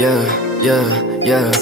yeah, yeah, yeah.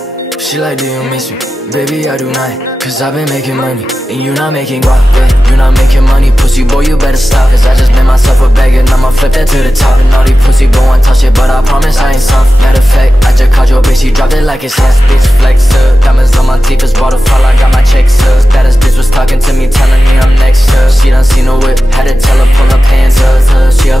She like, do you miss me? Baby, I do not. Cause I've been making money, and you not making guap, yeah. You not making money, pussy boy, you better stop. Cause I just made myself a bag, and I'ma flip that to the top. And all these pussy boy want touch it, but I promise I ain't soft. Matter of fact, I just called your bitch, she dropped it like it's hot. Bitch flex up, diamonds on my teeth, it's waterfall, I got my checks up. Baddest bitch was talking to me, telling me I'm next up. She done seen a whip, had to tell her pull her pants up. She a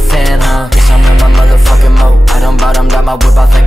fan, huh? Bitch, I'm in my motherfucking mode. I done bottomed out my whip, I think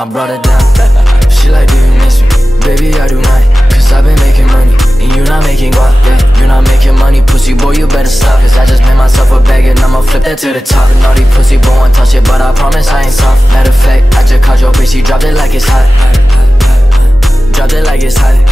my brother down. she like, do you miss me? Baby, I do not. Cause I've been making money, and you not making guap, yeah. You not making money, pussy boy, you better stop. Cause I just made myself a bag, and I'ma flip that to the top. And all these pussy boy want touch it, but I promise I ain't soft. Matter of fact, I just called your bitch, she dropped it like it's hot. Dropped it like it's hot.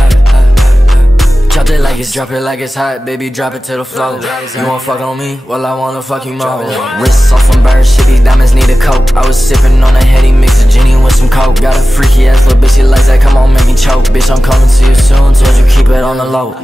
Drop it like it's, drop it like it's hot, baby, drop it to the floor. You wanna fuck on me? Well, I wanna fuck you more. Wrists off from birds, shit, these diamonds need a coat. I was sipping on a heady mix of Jenny with some coke. Got a freaky ass little bitch, she likes that, come on, make me choke. Bitch, I'm coming to you soon, told you keep it on the low.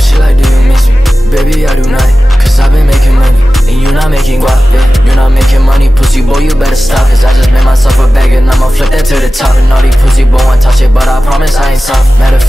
She like, do you miss me? Baby, I do not. Cause I've been making money, and you not making guap, yeah. You not making money, pussy boy, you better stop. Cause I just made myself a bag, and I'ma flip that to the top. And all these pussy boy want touch it, but I promise I ain't soft. Matter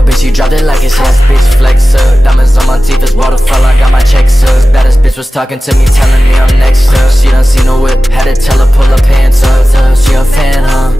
your bitch, she dropped it like it's hot. Bitch flex diamonds on my teeth, it's waterfall, I got my checks up. Baddest bitch was talking to me, telling me I'm next up. She done seen a whip, had to tell her pull her pants up. She a fan, huh?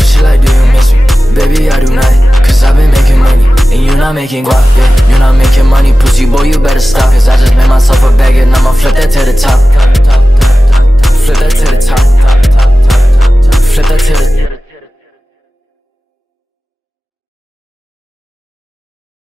She like, do you miss me? Baby, I do not. Cause I've been making money, and you not making guap, yeah. You not making money, pussy boy, you better stop. Cause I just made myself a bag, and I'ma. Flip that to the top.